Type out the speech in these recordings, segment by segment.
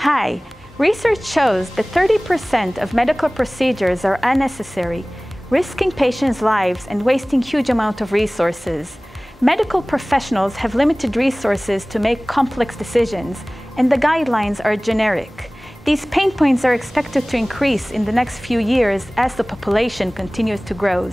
Hi, research shows that 30% of medical procedures are unnecessary, risking patients' lives and wasting huge amount of resources. Medical professionals have limited resources to make complex decisions, and the guidelines are generic. These pain points are expected to increase in the next few years as the population continues to grow.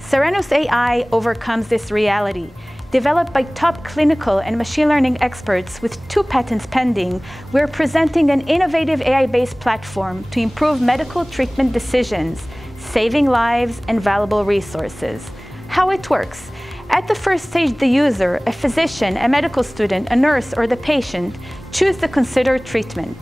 Serenus AI overcomes this reality. Developed by top clinical and machine learning experts with two patents pending, we're presenting an innovative AI-based platform to improve medical treatment decisions, saving lives and valuable resources. How it works. At the first stage, the user, a physician, a medical student, a nurse, or the patient choose the considered treatment.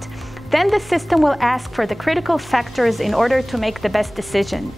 Then the system will ask for the critical factors in order to make the best decision.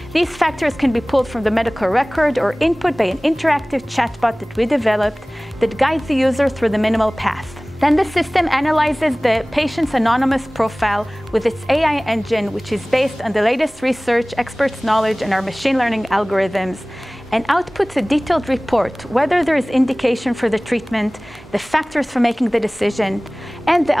These factors can be pulled from the medical record or input by an interactive chatbot that we developed that guides the user through the minimal path. Then the system analyzes the patient's anonymous profile with its AI engine, which is based on the latest research, experts' knowledge, and our machine learning algorithms, and outputs a detailed report whether there is indication for the treatment, the factors for making the decision, and the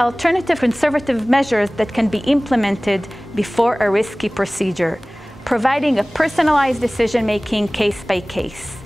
alternative conservative measures that can be implemented before a risky procedure, providing a personalized decision making case by case.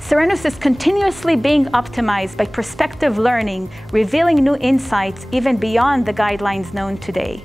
Serenus is continuously being optimized by prospective learning, revealing new insights even beyond the guidelines known today.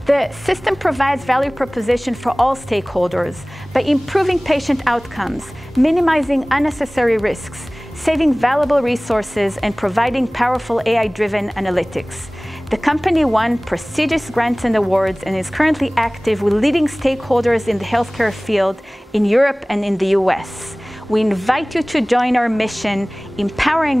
The system provides value proposition for all stakeholders by improving patient outcomes, minimizing unnecessary risks, saving valuable resources, and providing powerful AI-driven analytics. The company won prestigious grants and awards and is currently active with leading stakeholders in the healthcare field in Europe and in the US. We invite you to join our mission, empowering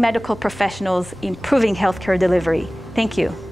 medical professionals, improving healthcare delivery. Thank you.